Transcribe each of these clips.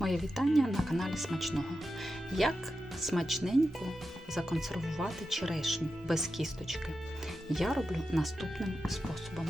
Моє вітання на каналі Смачного. Як смачненько законсервувати черешню без кісточки? Я роблю наступним способом.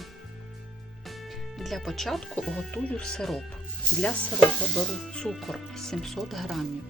Для початку готую сироп. Для сиропу беру цукор 700 грамів,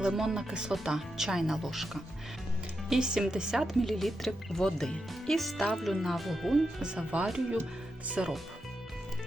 лимонна кислота чайна ложка і 70 мл води. І ставлю на вогонь, заварюю сироп.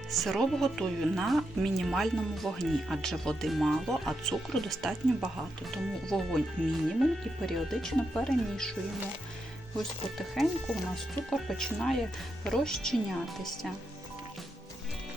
Сироп готую на мінімальному вогні, адже води мало, а цукру достатньо багато, тому вогонь мінімум і періодично перемішуємо. Ось потихеньку у нас цукор починає розчинятися.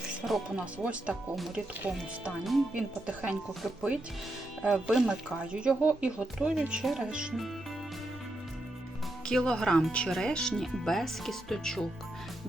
Сироп у нас в ось такому рідкому стані. Він потихеньку кипить, Е, вимикаю його і готую черешню. Кілограм черешні без кісточок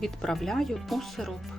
відправляю у сироп.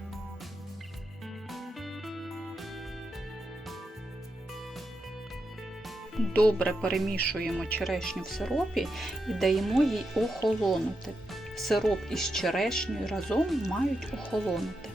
Добре перемішуємо черешню в сиропі і даємо їй охолонути. Сироп із черешнею разом мають охолонути.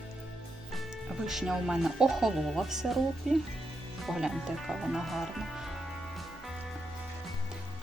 Вишня у мене охолола в сиропі. Погляньте, яка вона гарна.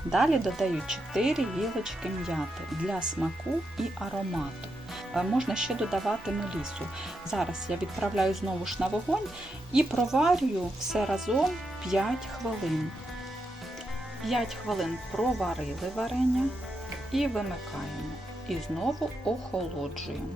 Далі додаю 4 гілочки м'яти для смаку і аромату. Е, Можна ще додавати мелісу. Зараз я відправляю знову ж на вогонь і проварюю все разом 5 хвилин. 5 хвилин проварили варення і вимикаємо. І знову охолоджуємо.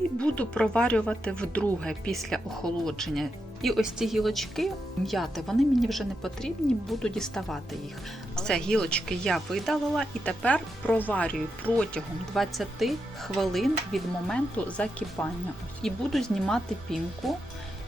І буду проварювати вдруге після охолодження. І ось ці гілочки м'яти, вони мені вже не потрібні, буду діставати їх. Все, гілочки я видалила і тепер проварюю протягом 20 хвилин від моменту закипання. І буду знімати пінку,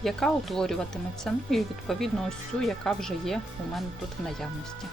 яка утворюватиметься. Ну і відповідно ось цю, яка вже є у мене тут в наявності.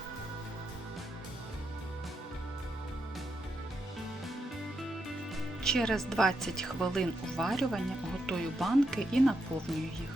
Через 20 хвилин уварювання готую банки і наповнюю їх.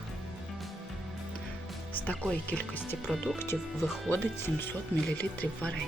З такої кількості продуктів виходить 700 мл варення.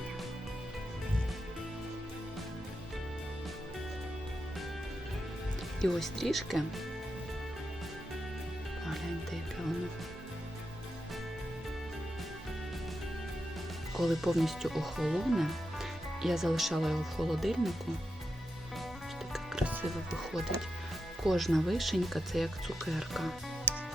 І ось трішки. Гляньте, яке воно. Коли повністю охолоне, я залишала його в холодильнику. Ось таке красиво виходить. Кожна вишенька це як цукерка.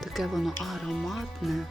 Таке воно ароматне.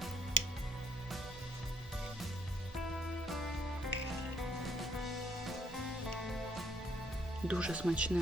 Дуже смачне.